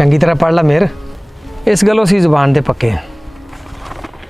ਚੰਗੀ ਤਰ੍ਹਾਂ ਪੜ੍ਹ ਲੈ ਮੇਰ। ਇਸ ਗੱਲੋਂ ਅਸੀਂ ਜ਼ੁਬਾਨ ਦੇ ਪੱਕੇ ਹਾਂ।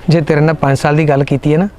ਜੇ ਤੇਰੇ ਨਾਲ 5 ਸਾਲ ਦੀ ਗੱਲ ਕੀਤੀ ਹੈ ਨਾ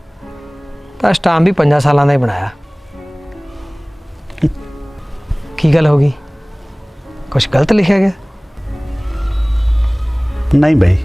ਤਾਂ ਸਟਾਮ ਵੀ 5 ਸਾਲਾਂ ਦਾ ਹੀ ਬਣਾਇਆ। ਕੀ ਗੱਲ ਹੋ ਗਈ? ਕੁਝ ਗਲਤ ਲਿਖਿਆ ਗਿਆ? ਨਹੀਂ ਬਈ।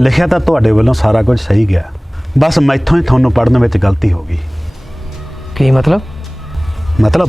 ਲਿਖਿਆ ਤਾਂ ਤੁਹਾਡੇ ਵੱਲੋਂ ਸਾਰਾ ਕੁਝ ਸਹੀ ਗਿਆ। ਬਸ ਮੈਥੋਂ ਹੀ ਤੁਹਾਨੂੰ ਪੜਨ ਵਿੱਚ ਗਲਤੀ ਹੋ ਗਈ। ਕੀ ਮਤਲਬ? ਮਤਲਬ?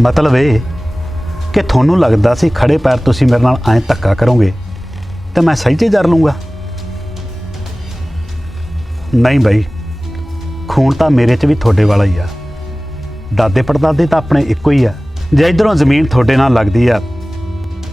ਮਤਲਬ ਇਹ ਕਿ ਤੁਹਾਨੂੰ ਲੱਗਦਾ ਸੀ ਖੜੇ ਪੈਰ ਤੁਸੀਂ ਮੇਰੇ ਨਾਲ ਐਂ ਧੱਕਾ ਕਰੋਗੇ, ਤਾਂ ਮੈਂ ਸਹੀ 'ਚ ਜਰ ਲੂੰਗਾ ਨਹੀਂ ਬਈ, ਖੂਨ ਤਾਂ ਮੇਰੇ 'ਚ ਵੀ ਤੁਹਾਡੇ ਵਾਲਾ ਹੀ ਆ। ਦਾਦੇ ਪੜਦਾਦੇ ਤਾਂ ਆਪਣੇ ਇੱਕੋ ਹੀ ਆ। ਜੇ ਇਧਰੋਂ ਜ਼ਮੀਨ ਤੁਹਾਡੇ ਨਾਲ ਲੱਗਦੀ ਆ,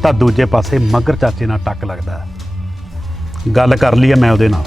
ਤਾਂ ਦੂਜੇ ਪਾਸੇ ਮਗਰ ਚਾਚੇ ਨਾਲ ਟੱਕ ਲੱਗਦਾ। ਗੱਲ ਕਰ ਲਈ ਮੈਂ ਉਹਦੇ ਨਾਲ।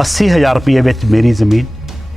80000 ਰੁਪਏ ਵਿੱਚ ਮੇਰੀ ਜ਼ਮੀਨ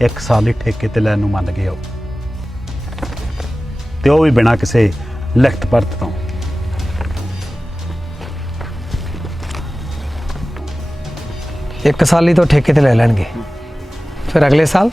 ਇੱਕ ਸਾਲ ਲਈ ਠੇਕੇ ਤੇ ਲੈਣ ਨੂੰ ਮੰਨ ਗਏ ਉਹ ਤੇ ਉਹ ਵੀ ਬਿਨਾਂ ਕਿਸੇ ਲਿਖਤ ਪੜਤ ਤੋਂ। ਇੱਕ ਸਾਲ ਲਈ ਤਾਂ ਠੇਕੇ ਤੇ ਲੈ ਲੈਣਗੇ। ਫਿਰ ਅਗਲੇ ਸਾਲ?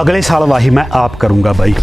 ਅਗਲੇ ਸਾਲ ਵਾਹੀ ਮੈਂ ਆਪ ਕਰੂੰਗਾ ਬਾਈ।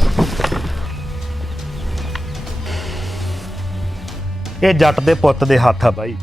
ਇਹ ਜੱਟ ਦੇ ਪੁੱਤ ਦੇ ਹੱਥ ਆ ਬਾਈ।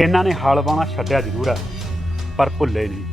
ਇਹਨਾਂ ਨੇ ਹਲ ਵਾਉਣਾ ਛੱਡਿਆ ਜ਼ਰੂਰ ਆ। ਪਰ ਭੁੱਲੇ ਨਹੀਂ।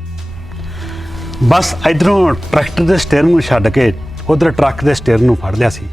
ਬਸ ਇਧਰੋਂ ਟਰੈਕਟਰ ਦੇ ਸਟੀਅਰਿੰਗ ਨੂੰ ਛੱਡ ਕੇ ਉਧਰ ਟਰੱਕ ਦੇ ਸਟੀਅਰਿੰਗ ਨੂੰ ਫੜ ਲਿਆ ਸੀ।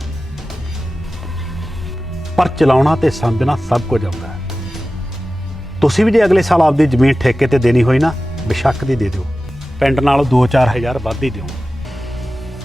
ਪਰ ਚਲਾਉਣਾ ਤੇ ਸਮਝਣਾ ਸਭ ਕੁਝ ਆਉਂਦਾ ਹੈ। ਤੁਸੀਂ ਵੀ ਜੇ ਅਗਲੇ ਸਾਲ ਆਪਦੀ ਜ਼ਮੀਨ ਠੇਕੇ ਤੇ ਦੇਣੀ ਹੋਈ ਨਾ, ਬੇਸ਼ੱਕ ਦੀ ਦੇ ਦਿਓ। ਪਿੰਡ ਨਾਲੋਂ 2-4 ਹਜ਼ਾਰ ਵੱਧ ਹੀ ਦਿਓ।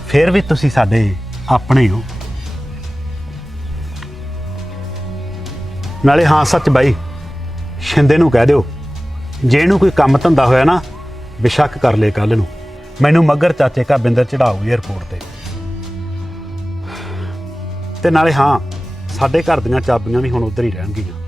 ਫਿਰ ਵੀ ਤੁਸੀਂ ਸਾਡੇ ਆਪਣੇ ਹੋ। ਨਾਲੇ ਹਾਂ, ਸੱਚ ਬਾਈ, ਸ਼ਿੰਦੇ ਨੂੰ ਕਹਿ ਦਿਓ ਜੇ ਇਹਨੂੰ ਕੋਈ ਕੰਮ ਧੰਦਾ ਹੋਇਆ ਨਾ, ਬੇਸ਼ੱਕ ਕਰ ਲੇ ਕੱਲ ਨੂੰ। ਮੈਨੂੰ ਮੱਗਰ ਚਾਚੇ ਕਾ ਬਿੰਦਰ ਚੜਾਓ ਏਅਰਪੋਰਟ ਤੇ। ਤੇ ਨਾਲੇ ਹਾਂ, ਸਾਡੇ ਘਰ ਦੀਆਂ ਚਾਬੀਆਂ ਵੀ ਹੁਣ ਉਧਰ ਹੀ ਰਹਿਣਗੀਆਂ।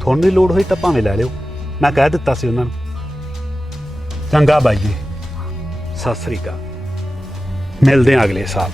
ਤੁਹਾਨੂੰ ਦੀ ਲੋੜ ਹੋਈ ਤਾਂ ਭਾਵੇਂ ਲੈ ਲਿਓ। ਮੈਂ ਕਹਿ ਦਿੱਤਾ ਸੀ ਉਹਨਾਂ ਨੂੰ। ਚੰਗਾ ਬਾਈ ਜੀ। ਸਤਿ ਸ੍ਰੀ ਅਕਾਲ। ਮਿਲਦੇ ਹਾਂ ਅਗਲੇ ਸਾਲ।